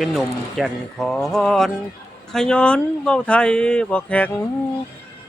เป็นหนุ่มแก่นขอนขย้อนเว้าไทยบ่แข็ง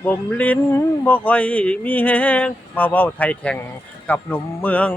บ่มลิ้นบ่ค่อยมีแฮงมาเว้าไทยแข่งกับหนุ่มเมือง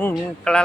ไกล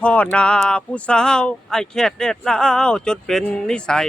พ่อนาผู้สาวไอ้แคดแดดลาวจนเป็นนิสัย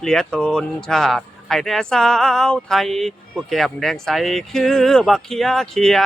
เหลียตนชาติ ไอ้แน่สาวไทยผู้แก้มแดงใสคือบักเขียเขีย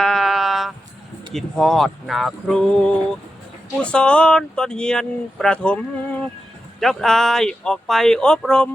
กินฮอดหน้าครู ผู้สอนตอนเฮียนประถม จับอายออกไปอบรม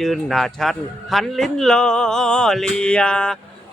ยืนหน้าชั้นหันลิ้นลอเลีย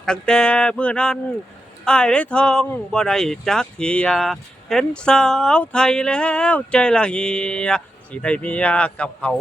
ตั้งแต่เมื่อนั้นอายได้ทองบ่ได้จักเทีย เห็นสาวไทยแล้วใจละเฮียสิได้เมียกับเขา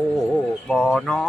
บ่นอ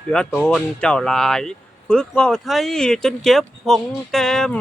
เหลือตนเจ้าหลาย ฝึกเว้าไทยจนเก็บหงแก้ม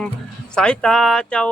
สายตาเจ้า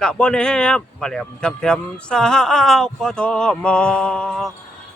กะบ่แนมมาแหลมทำแถมสาวกทม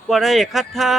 บ่ได้คัดท่า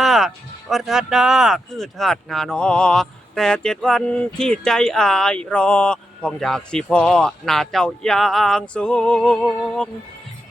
วัทัดดาคือทาดงานอ แต่เจ็ดวันที่ใจอายรอพองอยากสิพอหน้าเจ้าอย่างสูง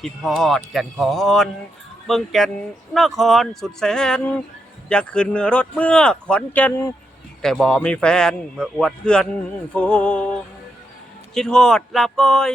คิดฮอดแก่นคอนเบิ่งแก่นนครสุดแสน อยากขึ้นรถเมื่อขอนแก่นแต่บ่มีแฟนเมื่ออวดเพื่อนฟูง คิดฮอดลาบก้อย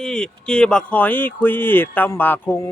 กีบักหอยคุยตำบากคุง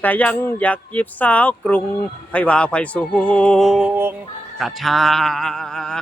แต่ยังอยากจีบสาวกรุงไผว่าไผสูงกระชา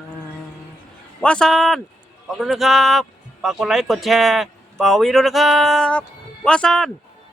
งว่าซานขอบคุณนะครับฝากกดไลค์กดแชร์เป่าวีด้วยนะครับว่าซาน